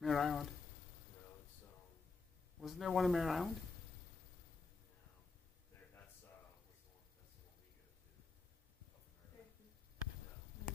Mare Island. No, it's um, Wasn't there one in Mare Island?